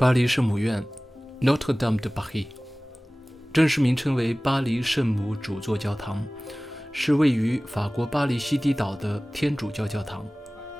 巴黎圣母院 （Notre Dame de Paris） 正式名称为巴黎圣母主座教堂，是位于法国巴黎西堤岛的天主教教堂，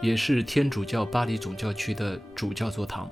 也是天主教巴黎总教区的主教座堂。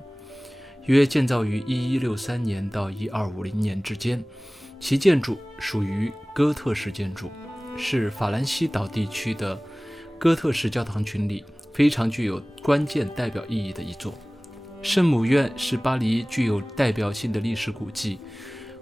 约建造于1163年到1250年之间，其建筑属于哥特式建筑，是法兰西岛地区的哥特式教堂群里非常具有关键代表意义的一座。圣母院是巴黎具有代表性的历史古迹、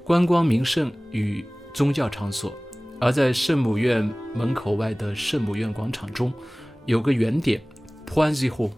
观光名胜与宗教场所。而在圣母院门口外的圣母院广场中，有个圆点 p o i n z i h o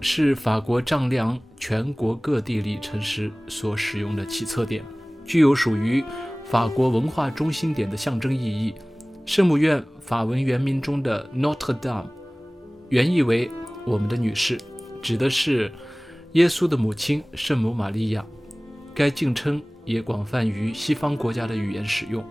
是法国丈量全国各地里程时所使用的起测点，具有属于法国文化中心点的象征意义。圣母院法文原名中的 Notre Dame，原意为“我们的女士”，指的是。耶稣的母亲圣母玛利亚，该敬称也广泛于西方国家的语言使用，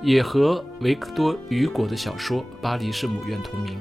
也和维克多·雨果的小说《巴黎圣母院》同名。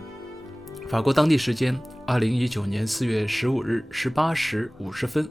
法国当地时间二零一九年四月十五日十八时五十分，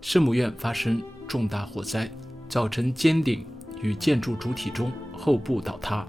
圣母院发生重大火灾，造成尖顶与建筑主体中后部倒塌，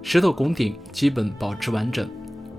石头拱顶基本保持完整。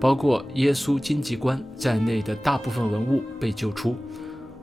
包括耶稣荆棘冠在内的大部分文物被救出，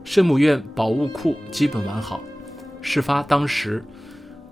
圣母院宝物库基本完好。事发当时，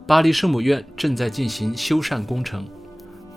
巴黎圣母院正在进行修缮工程。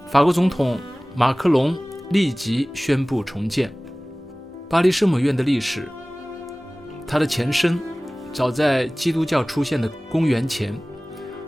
法国总统马克龙立即宣布重建巴黎圣母院的历史。它的前身早在基督教出现的公元前，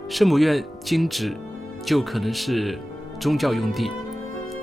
圣母院经址就可能是宗教用地。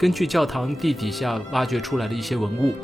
根据教堂地底下挖掘出来的一些文物，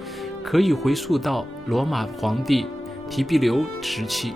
可以回溯到罗马皇帝提庇留时期。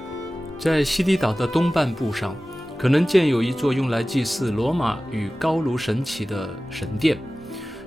在西堤岛的东半部上，可能建有一座用来祭祀罗马与高卢神祇的神殿。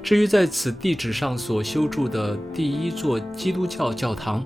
至于在此地址上所修筑的第一座基督教教堂，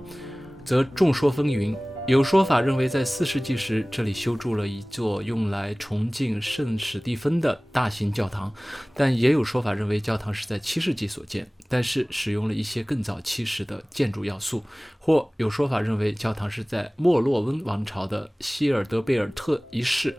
则众说纷纭。有说法认为，在四世纪时，这里修筑了一座用来崇敬圣史蒂芬的大型教堂；但也有说法认为，教堂是在七世纪所建，但是使用了一些更早期时的建筑要素；或有说法认为，教堂是在莫洛温王朝的希尔德贝尔特一世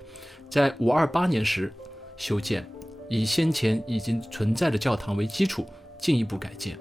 在五二八年时修建，以先前已经存在的教堂为基础进一步改建。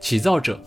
起造者。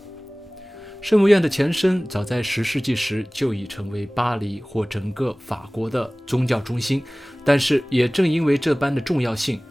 圣母院的前身早在十世纪时就已成为巴黎或整个法国的宗教中心，但是也正因为这般的重要性，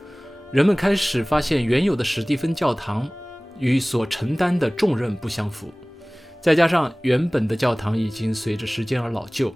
人们开始发现原有的史蒂芬教堂与所承担的重任不相符，再加上原本的教堂已经随着时间而老旧，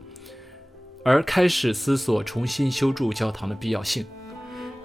而开始思索重新修筑教堂的必要性。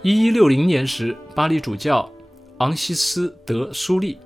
一一六零年时，巴黎主教昂西斯·德·苏利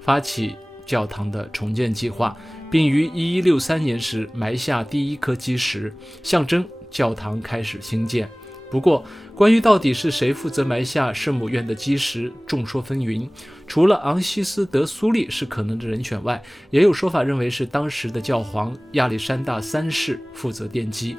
发起。教堂的重建计划，并于1163年时埋下第一颗基石，象征教堂开始兴建。不过，关于到底是谁负责埋下圣母院的基石，众说纷纭。除了昂西斯·德·苏利是可能的人选外，也有说法认为是当时的教皇亚历山大三世负责奠基。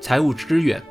财务支援，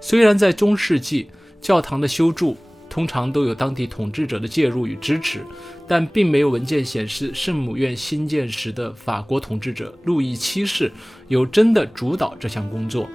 虽然在中世纪，教堂的修筑。通常都有当地统治者的介入与支持，但并没有文件显示圣母院新建时的法国统治者路易七世有真的主导这项工作。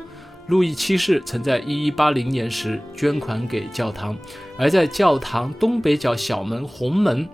路易七世曾在1180年时捐款给教堂，而在教堂东北角小门红门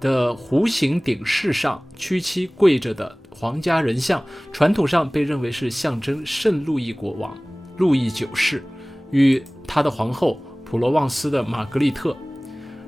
的弧形顶饰上屈膝跪着的皇家人像，传统上被认为是象征圣路易国王路易九世与他的皇后。普罗旺斯的玛格丽特，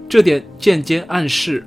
这点间接暗示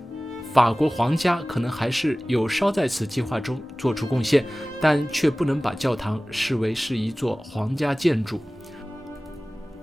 法国皇家可能还是有稍在此计划中做出贡献，但却不能把教堂视为是一座皇家建筑。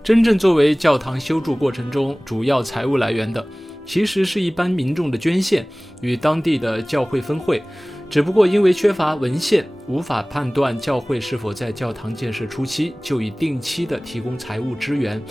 真正作为教堂修筑过程中主要财务来源的，其实是一般民众的捐献与当地的教会分会。只不过因为缺乏文献，无法判断教会是否在教堂建设初期就已定期的提供财务支援。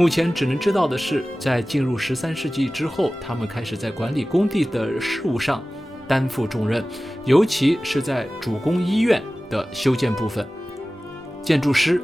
目前只能知道的是，在进入十三世纪之后，他们开始在管理工地的事务上担负重任，尤其是在主攻医院的修建部分。建筑师，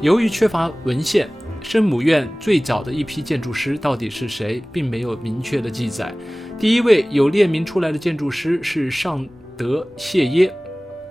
由于缺乏文献，圣母院最早的一批建筑师到底是谁，并没有明确的记载。第一位有列明出来的建筑师是尚德谢耶，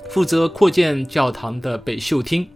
负责扩建教堂的北秀厅。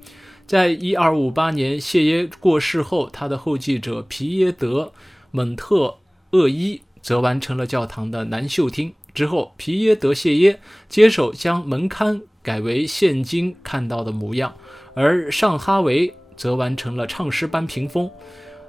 在一二五八年谢耶过世后，他的后继者皮耶德·蒙特厄伊则完成了教堂的南秀厅。之后，皮耶德·谢耶接手，将门龛改为现今看到的模样，而尚哈维则完成了唱诗班屏风。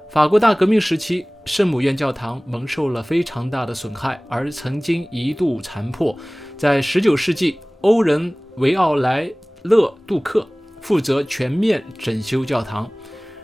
法国大革命时期，圣母院教堂蒙受了非常大的损害，而曾经一度残破。在19世纪，欧人维奥莱勒杜克。负责全面整修教堂，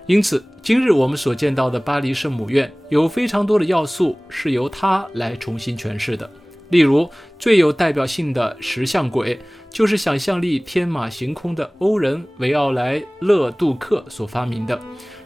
因此今日我们所见到的巴黎圣母院有非常多的要素是由他来重新诠释的。例如，最有代表性的石像鬼就是想象力天马行空的欧人维奥莱勒杜克所发明的。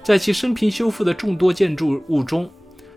在其生平修复的众多建筑物中，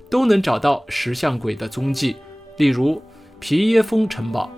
都能找到石像鬼的踪迹。例如，皮耶峰城堡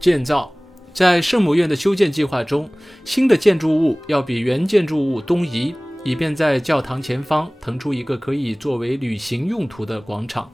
建造。在圣母院的修建计划中，新的建筑物要比原建筑物东移，以便在教堂前方腾出一个可以作为旅行用途的广场。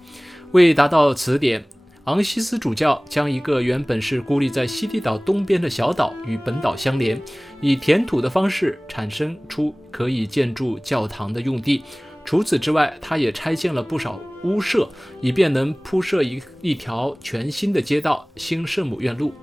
为达到此点，昂西斯主教将一个原本是孤立在西堤岛东边的小岛与本岛相连，以填土的方式产生出可以建筑教堂的用地。除此之外，他也拆建了不少屋舍，以便能铺设一一条全新的街道——新圣母院路。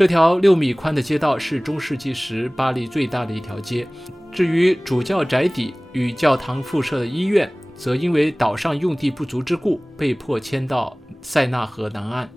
这条六米宽的街道是中世纪时巴黎最大的一条街。至于主教宅邸与教堂附设的医院，则因为岛上用地不足之故，被迫迁到塞纳河南岸。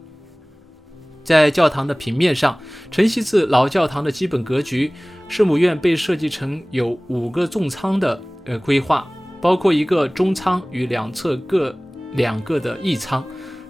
在教堂的平面上，承袭自老教堂的基本格局，圣母院被设计成有五个纵舱的呃规划，包括一个中舱与两侧各两个的翼舱，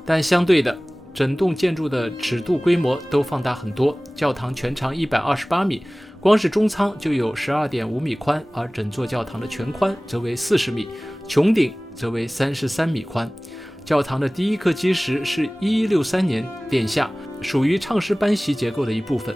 但相对的。整栋建筑的尺度规模都放大很多。教堂全长一百二十八米，光是中舱就有十二点五米宽，而整座教堂的全宽则为四十米，穹顶则为三十三米宽。教堂的第一颗基石是一一六三年奠下，属于唱诗班席结构的一部分。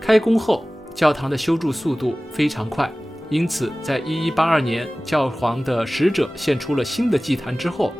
开工后，教堂的修筑速度非常快，因此在一一八二年教皇的使者献出了新的祭坛之后。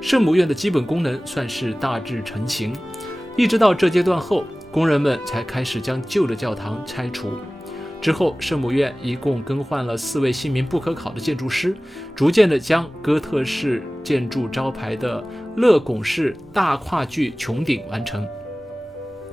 圣母院的基本功能算是大致成型，一直到这阶段后，工人们才开始将旧的教堂拆除。之后，圣母院一共更换了四位姓名不可考的建筑师，逐渐地将哥特式建筑招牌的乐拱式大跨距穹顶完成。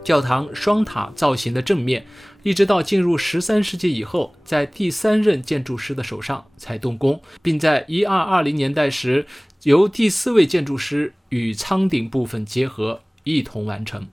教堂双塔造型的正面，一直到进入十三世纪以后，在第三任建筑师的手上才动工，并在一二二零年代时。由第四位建筑师与舱顶部分结合，一同完成。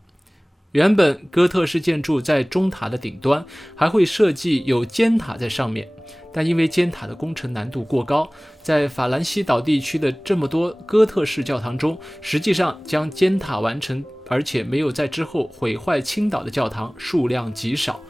原本哥特式建筑在中塔的顶端还会设计有尖塔在上面，但因为尖塔的工程难度过高，在法兰西岛地区的这么多哥特式教堂中，实际上将尖塔完成而且没有在之后毁坏倾倒的教堂数量极少。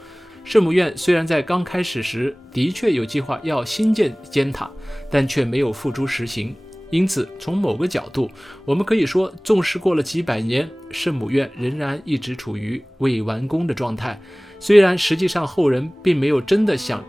圣母院虽然在刚开始时的确有计划要新建尖塔，但却没有付诸实行。因此，从某个角度，我们可以说，纵使过了几百年，圣母院仍然一直处于未完工的状态。虽然实际上后人并没有真的想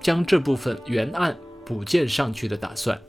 将这部分原案补建上去的打算。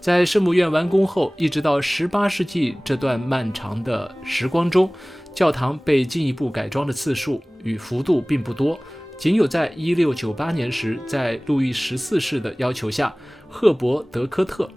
在圣母院完工后，一直到18世纪这段漫长的时光中，教堂被进一步改装的次数与幅度并不多，仅有在1698年时，在路易十四世的要求下，赫伯德科特。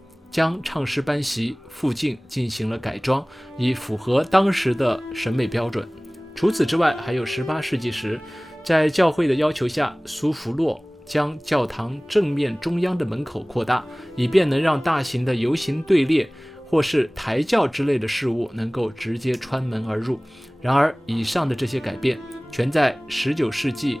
将唱诗班席附近进行了改装，以符合当时的审美标准。除此之外，还有18世纪时，在教会的要求下，苏弗洛将教堂正面中央的门口扩大，以便能让大型的游行队列或是抬轿之类的事物能够直接穿门而入。然而，以上的这些改变全在19世纪。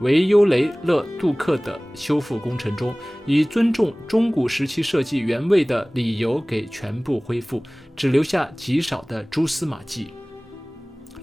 维尤雷勒杜克的修复工程中，以尊重中古时期设计原位的理由给全部恢复，只留下极少的蛛丝马迹。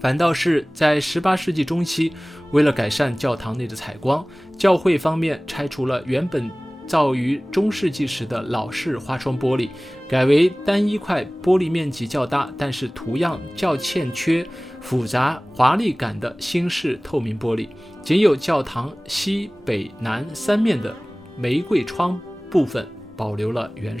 反倒是在18世纪中期，为了改善教堂内的采光，教会方面拆除了原本造于中世纪时的老式花窗玻璃，改为单一块玻璃面积较大，但是图样较欠缺复杂华丽感的新式透明玻璃。仅有教堂西北南三面的玫瑰窗部分保留了原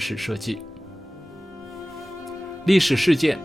始设计。历史事件：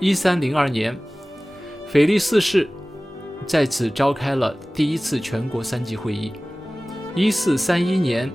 一三零二年，腓力四世在此召开了第一次全国三级会议。一四三一年，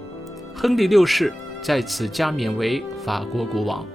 亨利六世在此加冕为法国国王。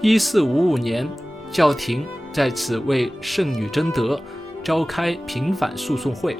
一四五五年，教廷在此为圣女贞德召开平反诉讼会。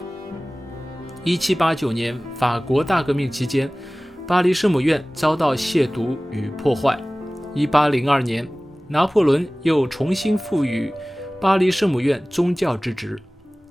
一七八九年，法国大革命期间，巴黎圣母院遭到亵渎与破坏。一八零二年，拿破仑又重新赋予巴黎圣母院宗教之职。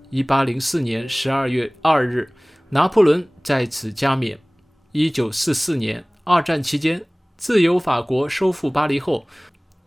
一八零四年十二月二日，拿破仑在此加冕。一九四四年，二战期间，自由法国收复巴黎后，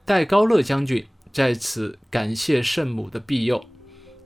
戴高乐将军在此感谢圣母的庇佑。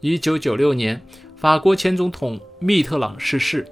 一九九六年。法国前总统密特朗逝世，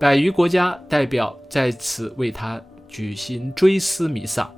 百余国家代表在此为他举行追思弥撒。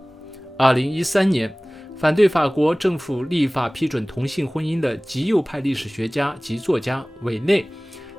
二零一三年，反对法国政府立法批准同性婚姻的极右派历史学家及作家韦内，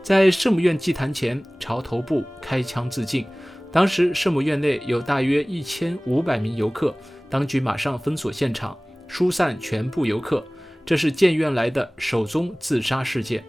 在圣母院祭坛前朝头部开枪自尽。当时圣母院内有大约一千五百名游客，当局马上封锁现场，疏散全部游客。这是建院来的首宗自杀事件。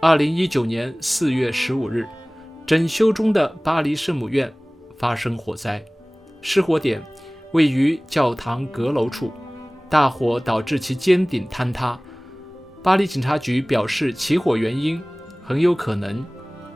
二零一九年四月十五日，整修中的巴黎圣母院发生火灾，失火点位于教堂阁楼处，大火导致其尖顶坍塌。巴黎警察局表示，起火原因很有可能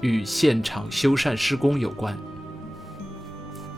与现场修缮施工有关。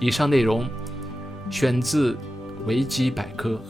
以上内容选自维基百科。